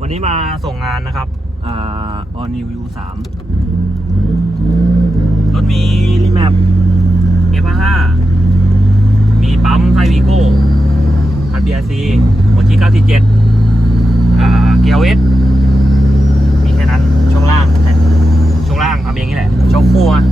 วันนี้มาส่งงานนะครับอ่า All New U 3รถมีรีแมป F5 มีปั๊มไซวีโก้คัน BRC หัวที่947อ่าเกียร์เวสมีแค่นั้นช่วงล่างช่วงล่างทำเองนี่แหละโชว์คู่อะ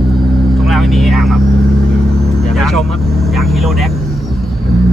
ช่วงล่างไม่มีอ่างครับเดี๋ยวไปชมครับยางฮีโร่แดก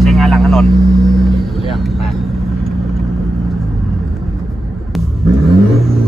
ใช้งานหลังถนน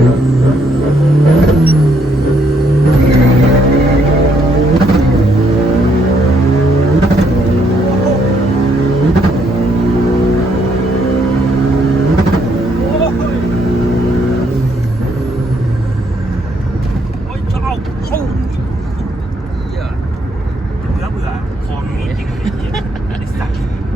ป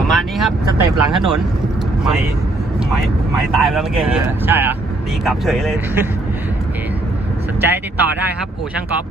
ระมาณนี้ครับสเต็ปหลังถนน ไม้ ไม้ไม้ตายไปแล้วเมื่อกี้เอนี้อใช่เหรอตีกลับเฉยเลย โอเคสนใจติดต่อได้ครับอู่ช่างก๊อฟ